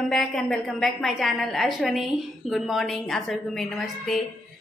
Welcome back and welcome back my channel Ashwani good morning आप सभी को मेरे नमस्ते।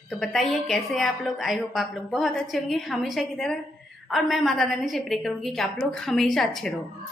तो बताइए, कैसे हैं आप लोग? आई होप आप लोग बहुत अच्छे होंगे, हमेशा की तरह। और मैं माता रानी से प्रे करूँगी कि आप लोग हमेशा अच्छे रहो।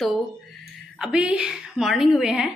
तो अभी मॉर्निंग हुए हैं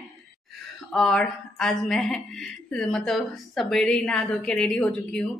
और आज मैं मतलब सवेरे ही नहा धो के रेडी हो चुकी हूँ।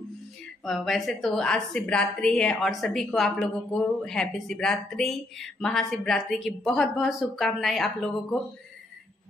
वैसे तो आज शिवरात्रि है और सभी को आप लोगों को हैप्पी शिवरात्रि, महाशिवरात्रि की बहुत बहुत शुभकामनाएँ आप लोगों को।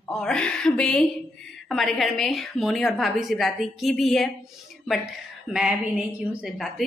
और भी हमारे घर में मोनी और भाभी शिवरात्रि की भी है बट मैं भी नहीं की हूँ शिवरात्रि,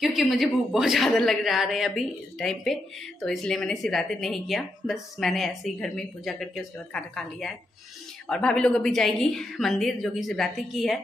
क्योंकि मुझे भूख बहुत ज़्यादा लग रहा है अभी इस टाइम पे तो इसलिए मैंने शिवरात्रि नहीं किया। बस मैंने ऐसे ही घर में पूजा करके उसके बाद खाना खा लिया है। और भाभी लोग अभी जाएगी मंदिर, जो कि शिवरात्रि की है।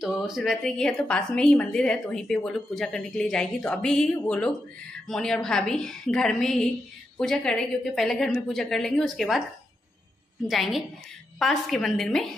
तो शिवरात्रि की है तो पास में ही मंदिर है तो वहीं पे वो लोग पूजा करने के लिए जाएगी। तो अभी ही वो लोग, मोनी और भाभी घर में ही पूजा कर क्योंकि पहले घर में पूजा कर लेंगे, उसके बाद जाएँगे पास के मंदिर में,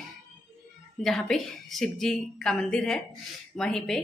जहाँ पे शिव जी का मंदिर है, वहीं पे।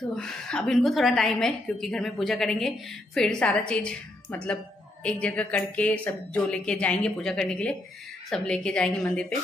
तो अब इनको थोड़ा टाइम है, क्योंकि घर में पूजा करेंगे, फिर सारा चीज़ मतलब एक जगह करके सब जो लेके जाएँगे पूजा करने के लिए, सब लेके जाएँगे मंदिर पे।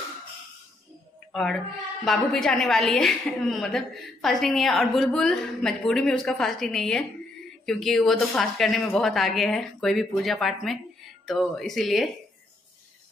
और बाबू भी जाने वाली है मतलब फास्टिंग नहीं है, और बुलबुल मजबूरी में उसका फास्टिंग नहीं है, क्योंकि वो तो फास्ट करने में बहुत आगे है, कोई भी पूजा पाठ में। तो इसीलिए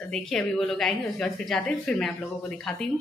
तो देखिए अभी वो लोग आएँगे उसके बाद फिर जाते हैं फिर मैं आप लोगों को दिखाती हूँ।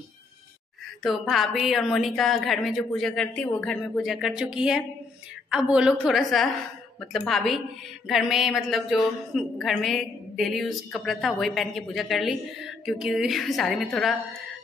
तो भाभी और मोनिका घर में जो पूजा करती वो घर में पूजा कर चुकी है। अब वो लोग थोड़ा सा मतलब भाभी घर में मतलब जो घर में डेली यूज़ कपड़ा था वही पहन के पूजा कर ली क्योंकि साड़ी में थोड़ा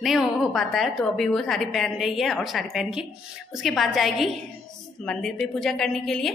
नहीं हो, हो पाता है। तो अभी वो साड़ी पहन रही है और साड़ी पहन के उसके बाद जाएगी मंदिर पे पूजा करने के लिए।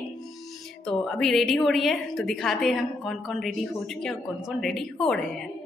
तो अभी रेडी हो रही है तो दिखाते हैं हम कौन कौन रेडी हो चुके हैं और कौन कौन रेडी हो रहे हैं।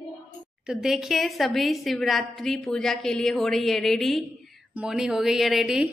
तो देखिए सभी शिवरात्रि पूजा के लिए हो रही है। रेडी मोनी हो गई है रेडी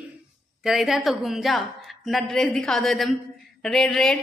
जरा इधर तो घूम जाओ। अपना ड्रेस दिखा दो एकदम। रेड रेड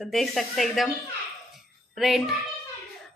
तो देख सकते एकदम। रेड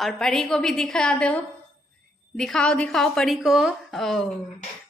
और परी को भी दिखा दो। दिखाओ दिखाओ परी को। ओ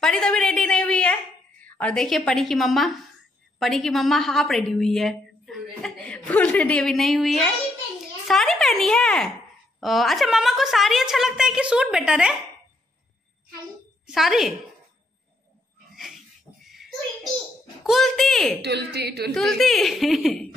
परी तो भी रेडी नहीं हुई है। और देखिए परी की मम्मा। परी की मम्मा हाफ़ रेडी हुई है। फुल रेडी अभी नहीं हुई है। साड़ी पहनी है। अच्छा मामा को साड़ी अच्छा लगता है कि सूट बेटर है? साड़ी। कुलती। टुलती टुलती तुलती।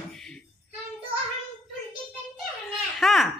हाँ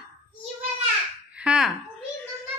हाँ।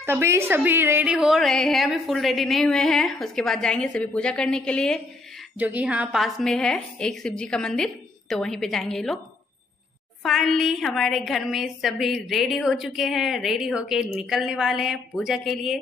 तभी सभी रेडी हो रहे हैं अभी फुल रेडी नहीं हुए हैं। उसके बाद जाएँगे सभी पूजा करने के लिए जो कि यहाँ पास में है एक शिव जी का मंदिर तो वहीं पे जाएँगे ये लोग। फाइनली हमारे घर में सभी रेडी हो चुके हैं रेडी होके निकलने वाले हैं पूजा के लिए,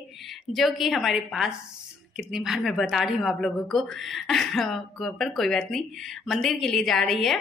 जो कि हमारे पास, कितनी बार मैं बता रही हूँ आप लोगों को पर कोई बात नहीं, मंदिर के लिए जा रही है।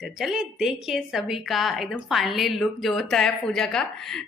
तो चलिए देखिए सभी का एकदम फाइनली लुक जो होता है पूजा का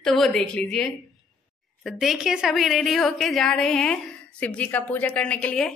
तो वो देख लीजिए। तो देखिए सभी रेडी होके जा रहे हैं शिव जी का पूजा करने के लिए।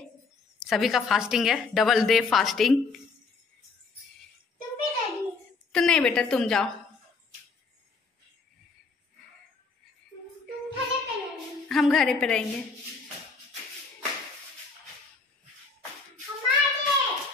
सभी का फास्टिंग है डबल डे फास्टिंग तो नहीं बेटा तुम जाओ। हम घरे पे रहेंगे।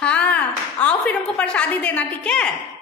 हाँ आओ फिर हमको प्रसादी देना ठीक है?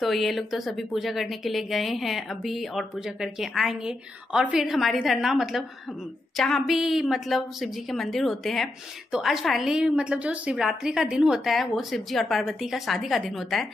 तो ये लोग तो सभी पूजा करने के लिए गए हैं, अभी और पूजा करके आएँगे। और फिर हमारी इधर ना मतलब जहाँ भी मतलब शिव जी के मंदिर होते हैं तो आज फाइनली मतलब जो शिवरात्रि का दिन होता है, वो शिव जी और पार्वती का शादी का दिन होता है।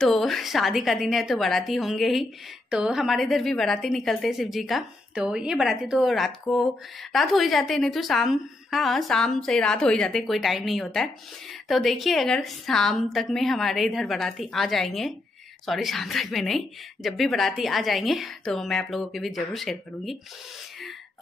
तो शादी का दिन है तो बाराती होंगे ही तो हमारे इधर भी बाराती निकलते हैं शिव जी का। तो ये बाराती तो रात को, रात हो ही जाते नहीं तो शाम हाँ शाम से रात हो ही जाते कोई टाइम नहीं होता है। तो देखिए, अगर शाम तक में हमारे इधर बाराती आ जाएँगे सॉरी शाम तक में नहीं। जब भी बाराती आ जाएँगे तो मैं आप लोगों के भी ज़रूर शेयर करूँगी।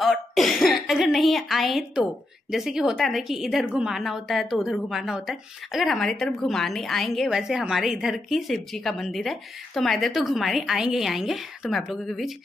और अगर नहीं आए तो जैसे कि होता है ना कि इधर घुमाना होता है तो उधर घुमाना होता है। अगर हमारी तरफ़ घुमाने आएँगे, वैसे हमारे इधर की शिव जी का मंदिर है तो हमारे इधर तो घुमाने आएँगे ही आएँगे। तो मैं आप लोगों के बीच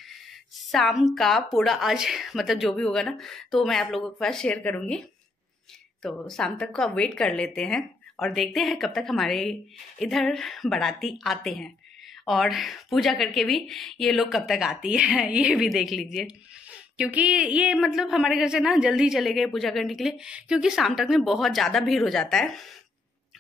शाम का पूरा आज मतलब जो भी होगा ना तो मैं आप लोगों के पास शेयर करूँगी। तो शाम तक को आप वेट कर लेते हैं और देखते हैं कब तक हमारे इधर बाराती आते हैं। और पूजा करके भी ये लोग कब तक आती है ये भी देख लीजिए। क्योंकि ये मतलब हमारे घर से ना जल्दी चले गए पूजा करने के लिए क्योंकि शाम तक में बहुत ज़्यादा भीड़ हो जाता है।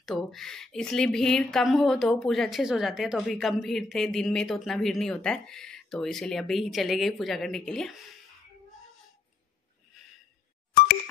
तो इसलिए भीड़ कम हो तो पूजा अच्छे से हो जाते हैं तो अभी कम भीड़ थे दिन में तो उतना भीड़ नहीं होता है। तो इसीलिए अभी ही चले गई पूजा करने के लिए।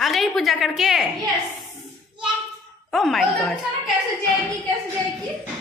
आ गई पूजा करके? यस ओ माय गॉड कैसे जाएगी कैसे जाएगी?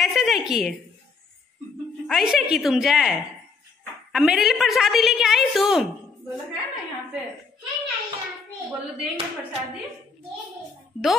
कैसे जाए की ऐसे की तुम जाए अब मेरे लिए प्रसादी लेके आई तुम? बोलो है ना यहाँ पे। बोलो देंगे प्रसादी? दो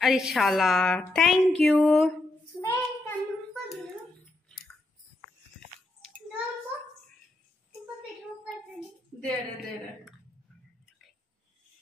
अरे शाला थैंक यू दे रहे दे रहे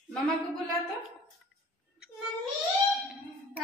मम्मा को बुला तो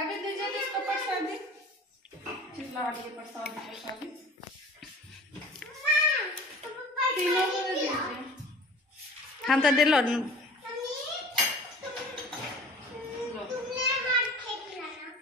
अभी दीजिए इसको प्रसादी प्रसादी हम तो दिलो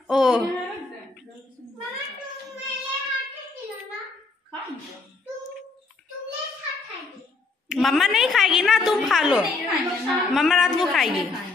ओ मम्मा नहीं खाएगी ना तुम खा लो मम्मा रात को खाएगी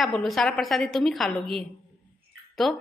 क्या बोलूँ? सारा प्रसादी तुम ही खा लोगी। तो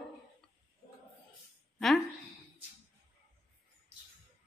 हाँ?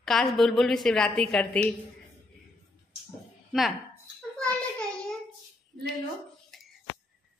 काश बुलबुल भी शिवरात्रि करती। ना? ले लो।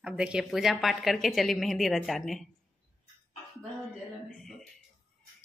अब देखिए पूजा पाठ करके चली मेहंदी रचाने।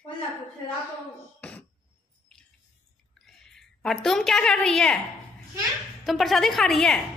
कुछ रात और तुम क्या कर रही है? तुम प्रसादी खा रही है? तो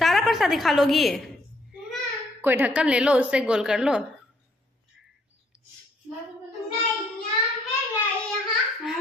सारा प्रसादी खा लोगी कोई ढक्कन ले लो उससे गोल कर लो।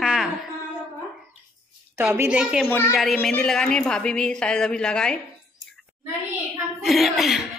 हाँ। तो अभी देखिए मोनी जा रही है मेहंदी लगाने भाभी भी शायद अभी लगाए। नहीं हम खुद लगाएँगे।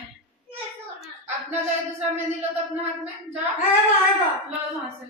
अपना जाए दूसरा मेहंदी लो तो अपने हाथ में जाओ। लो वहाँ से।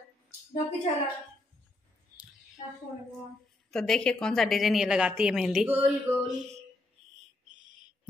तो देखिए कौन सा डिज़ाइन ये लगाती है मेहंदी। गोल गोल।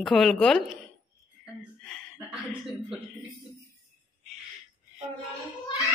गोल गोल।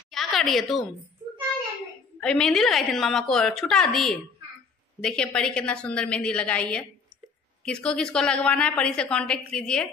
क्या कर रही है तुम? अभी मेहंदी लगाई थी मामा को? छुटा दी? देखिए परी कितना सुंदर मेहंदी लगाई है। किसको किसको लगवाना है परी से कांटेक्ट कीजिए।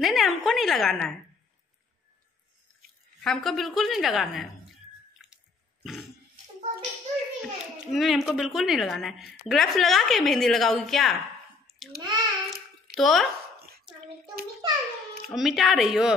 नहीं नहीं, हमको नहीं लगाना है। हमको बिल्कुल नहीं लगाना है। नहीं, हमको बिल्कुल नहीं लगाना है। ग्लव्स लगा के मेहंदी लगाओगी क्या? तो? मिटा रही हो?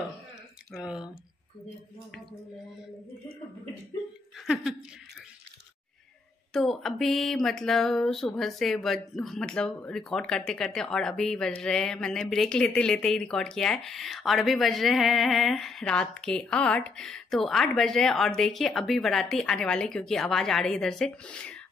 तो अभी मतलब सुबह से बज मतलब रिकॉर्ड करते करते और अभी बज रहे हैं, मैंने ब्रेक लेते लेते ही रिकॉर्ड किया है। और अभी बज रहे हैं रात के आठ। तो आठ बज रहे हैं और देखिए अभी बराती आने वाले क्योंकि आवाज़ आ रही है इधर से।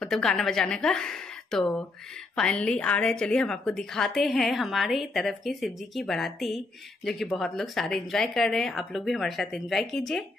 मतलब गाना बजाने का। तो फाइनली आ रहे चलिए हम आपको दिखाते हैं हमारे तरफ़ की शिव जी की बराती, जो कि बहुत लोग सारे इंजॉय कर रहे हैं। आप लोग भी हमारे साथ इंजॉय कीजिए।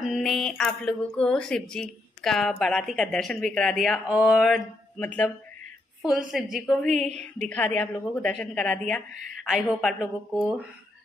हमने आप लोगों को शिव जी का बाराती का दर्शन भी करा दिया और मतलब फुल शिव जी को भी दिखा दिया, आप लोगों को दर्शन करा दिया। आई होप आप लोगों को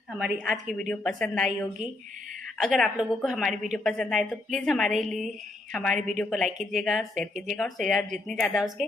हमारी आज की वीडियो पसंद आई होगी। अगर आप लोगों को हमारी वीडियो पसंद आए तो प्लीज़ हमारे लिए, हमारी वीडियो को लाइक कीजिएगा शेयर कीजिएगा और शेयर जितनी ज़्यादा उसके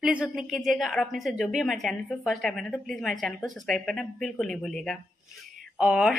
प्लीज़ उतनी कीजिएगा। और अपने से जो भी हमारे चैनल पे फ़र्स्ट टाइम है ना तो प्लीज़ हमारे चैनल को सब्सक्राइब करना बिल्कुल नहीं भूलिएगा। और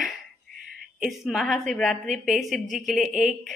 इस महाशिवरात्रि पे शिव जी के लिए एक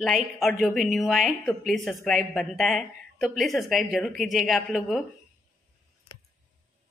लाइक और जो भी न्यू आए तो प्लीज़ सब्सक्राइब बनता है। तो प्लीज़ सब्सक्राइब ज़रूर कीजिएगा आप लोगों।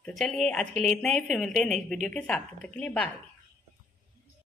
तो चलिए, आज के लिए इतना ही, फिर मिलते हैं नेक्स्ट वीडियो के साथ। तब तक के लिए बाय